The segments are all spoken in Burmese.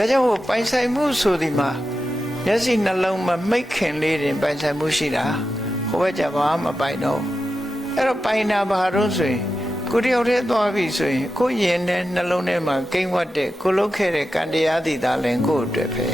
ဒါကြောင့်မို့ပိုင်ဆိုင်မှုဆိုဒီမှာမျက်စိနှလုံးမှာမိတ်ခင်လေးတင်ပိုင်ဆိုင်မှုရှိတာဟိုဘက်ကျဘာမှမပိုင်တော့ဘူးအဲ့တော့ပိုင်တာဘာလို့ဆိုရင်ကိုတယောက်တည်းသွားပြီဆိုရင်ကိုယင်တဲ့နှလုံးထဲမှာကိန်းဝတ်တဲ့ကိုလုတ်ခဲ့တဲ့ကံတရားသည်သာလည်းကိုယ့်အတွက်ပဲ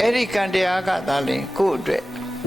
အဲ့ဒီကံတရားကသာလည်းကိုယ့်အတွက်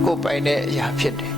ကိုယ်ပိုင်တဲ့အရာဖြစ်တယ်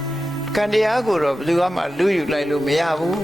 ကံတရားကိုတော့ဘယ်သူမှလူယူလိုက်လို့မရဘူး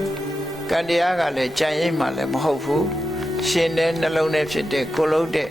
ကံတရားကလည်းကြံရင်မှလည်းမဟုတ်ဘူး ရှင်တဲ့နှလုံးထဲဖြစ်တဲ့ကိုလုတ်တဲ့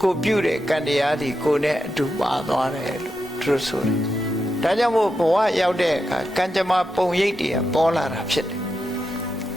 ကိုပြုတ်တဲ့ကံတရားဒီကိုနဲ့အတူပါသွားတယ်လို့သူတို့ဆိုတယ်ဒါကြောင့်မို့ဘဝရောက်တဲ့အခါကံကြမ္မာပုံရိပ်တွေကပေါ်လာတာဖြစ်တယ်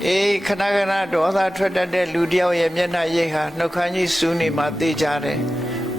အေးခဏခဏဒေါသထွက်တတ်တဲ့လူတယောက်ရဲ့မျက်နှာရိပ်ဟာနှုတ်ခမ်းကြီးစူးနေမှသိကြတယ်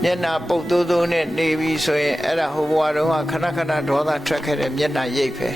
မျက်နှာပုတ်သိုးသိုးနဲ့နေပြီဆိုရင်အဲ့ဒါဟိုဘဝတုန်းကခဏခဏဒေါသထွက်ခဲ့တဲ့မျက်နှာရိပ်ပဲ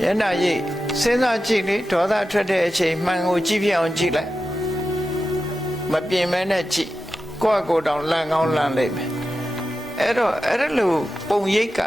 မျက်နှာရိပ်စဉ်းစားကြည့်လေဒေါသထွက်တဲ့အချိန်မှန်ကိုကြည့်ပြအောင်ကြည့်လိုက် မပြင်မဲနဲ့ကြည့်ကိုယ့်အကိုယ်တောင်လန့်ကောင်းလန့်လိမ့်မယ်အဲ့တော့အဲ့ဒါလိုပုံရိပ်က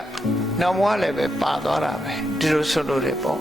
နောက်ဘဝလည်းပဲပါသွားတာပဲဒီလိုဆိုလို့ရပေါ့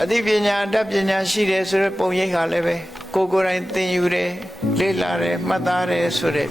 အသိပညာအတတ်ပညာရှိတယ်ဆိုတဲ့ပုံရိပ်ဟာလည်းပဲကိုယ်ကိုယ်တိုင်သင်ယူတယ်လေ့လာတယ်မှတ်သားတယ်ဆိုတဲ့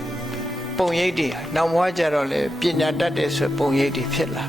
ပုံရိပ်တွေဟာနောက်ဘဝကျတော့လေပညာတတ်တယ်ဆိုတဲ့ပုံရိပ်တွေဖြစ်လာ